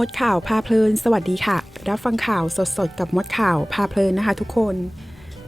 มดข่าวพาเพลิน สวัสดีค่ะ รับฟังข่าวสดๆ กับมดข่าวพาเพลินนะคะทุกคน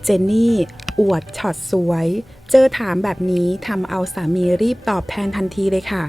เจนนี่ อวดช็อตสวย เจอถามแบบนี้ทำเอาสามีรีบตอบแทนทันทีเลยค่ะ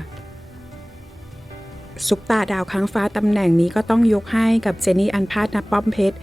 ซุปตาดาวค้างฟ้าตำแหน่งนี้ก็ต้องยกให้กับเจนนี่อันพาดนับป้อมเพชร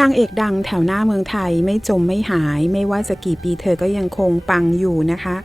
นางเอกดังแถวหน้าเมืองไทยไม่จมไม่หายไม่ว่าจะกี่ปีเธอก็ยังคงปังอยู่นะคะ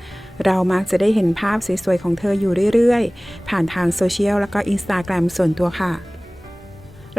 เรามักจะได้เห็นภาพสวยๆของเธออยู่เรื่อยๆ ผ่านทางโซเชียลแล้วก็อินสตาแกรมส่วนตัวค่ะ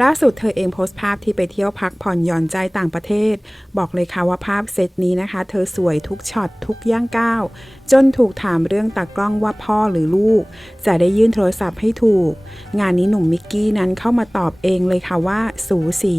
ล่าสุดเธอเองโพสต์ภาพที่ไปเที่ยวพักผ่อนหย่อนใจต่างประเทศ บอกเลยค่ะว่าภาพเซตนี้นะคะ เธอสวยทุกช็อตทุกย่างก้าว จนถูกถามเรื่องตากล้องว่าพ่อหรือลูก จะได้ยื่นโทรศัพท์ให้ถูก งานนี้หนุ่มมิกกี้นั้นเข้ามาตอบเองเลยค่ะว่าสูสี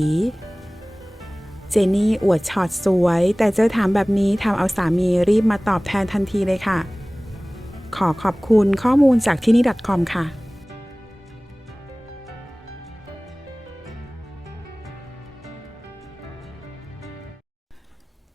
เจนี่อวดช็อตสวย แต่เจอถามแบบนี้ทำเอาสามีรีบมาตอบแทนทันทีเลยค่ะ ขอขอบคุณข้อมูลจากที่นี่ .com ค่ะ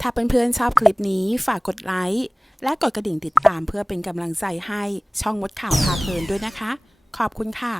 ถ้าเพื่อนๆชอบคลิปนี้ฝากกดไลค์และกดกระดิ่งติดตามเพื่อเป็นกำลังใจให้ช่องมดข่าวพาเพลินด้วยนะคะ ขอบคุณค่ะ